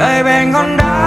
เคยเป็นคนรั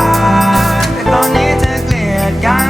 กแต่ตอนนี้เธอเกลียดกัน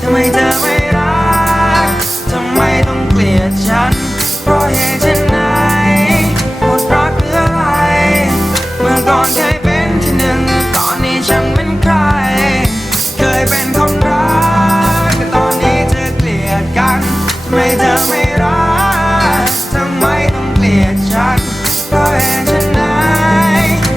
ทำไมเธอไม่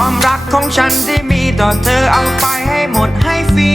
ความรักของฉันที่มีต่อเธอเอาไปให้หมดให้ฟรี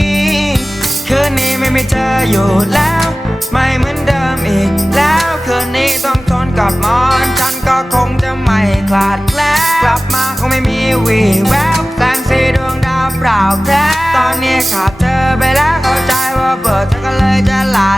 คืนนี้ไม่มีเธออยู่แล้ว ไม่เหมือนเดิมอีกแล้ว คืนนี้ต้องทนกับมอนฉันก็คงจะไม่คลาดแคล้วกลับมาคงไม่มีวี่แววแสงสีดวงดาวเปล่าแท้ตอนนี้ขาดเธอไปแล้วเข้าใจว่าเบิดเธอก็เลยจะลา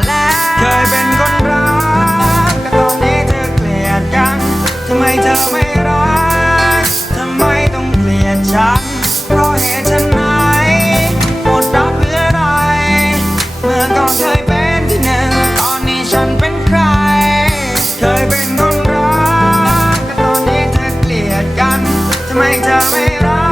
ำไมเธอไม่รั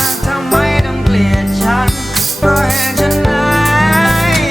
กทำไมต้องเกลียดฉันเพราะเหตุฉันไหน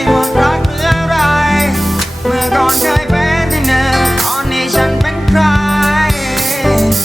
หมดรักหรืออะไร เมื่อก่อนเคยเป็นที่หนึ่งตอนนี้ฉันเป็นใคร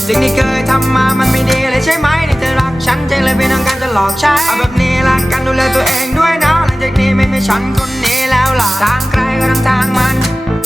สิ่งที่เคยทำมามันไม่ดีเลยใช่ไหมที่เธอรักฉันใจเลยไม่ต้องการจะหลอกใช้เอาแบบนี้ละกันดูแลตัวเองด้วยนะหลังจากนี้ไม่มีฉันคนนี้แล้วล่ะทางใครก็ทางทางมัน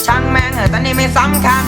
ช่างแม่งเหออตอนนี้ไม่สำคัญ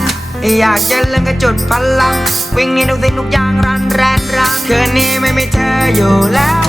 อยากจะเล่นกระจุดพลัง วิ่งหนีทุกสิ่งทุกอย่างรันแรนรันคืนนี้ไม่มีเธออยู่แล้ว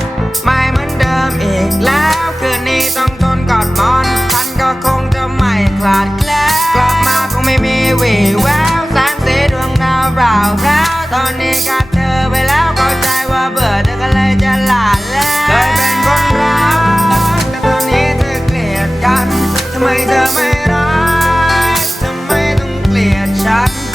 ไม่เหมือนเดิมอีกแล้ว คืนนี้ต้องทนกอดมอนท่านก็คงจะไม่คลาดแคลนกลับมาคงไม่มีวี่แววแสงสีดวงดาวเปล่าแล้วตอนนี้กับ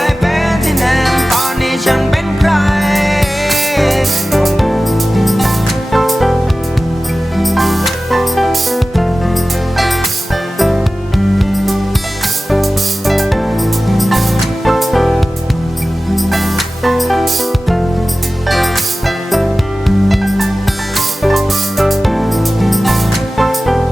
เคเป็นที่หนึ่งตอนนี้ฉัน